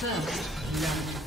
First blood.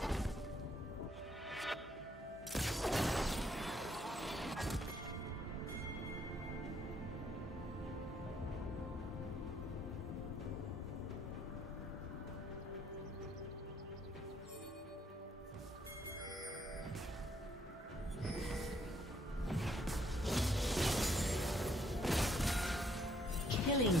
Killing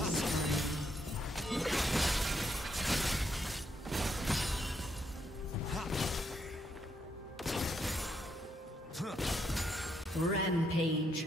Rampage.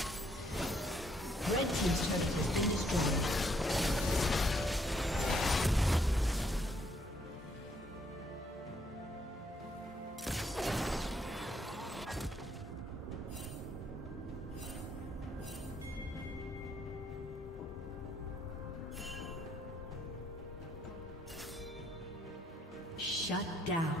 Shut down.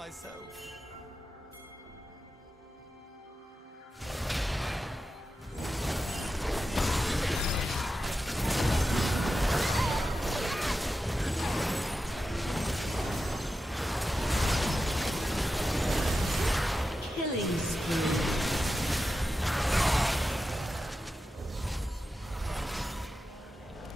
myself.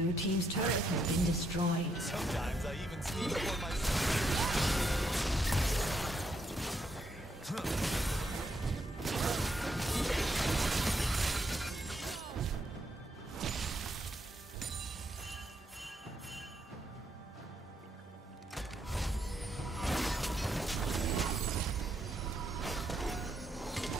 Blue Team's turret has been destroyed. Sometimes I even myself.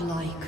Godlike.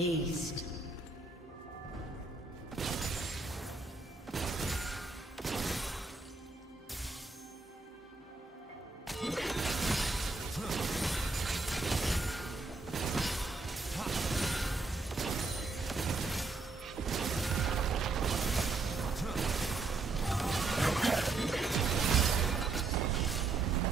Aced.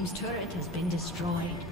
Team's turret has been destroyed.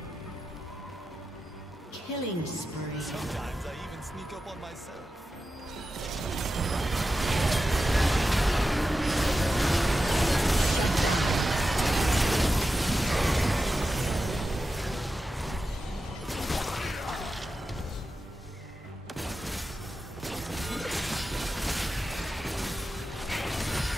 Killing spree. Sometimes I even sneak up on myself.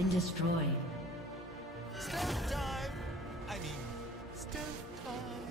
Been destroyed. Stealth time. I mean, stealth time.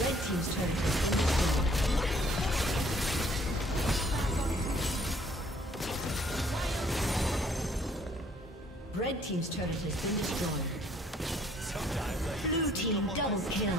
Red team's turret has been destroyed. Red team's turret has been destroyed. Blue team double kill.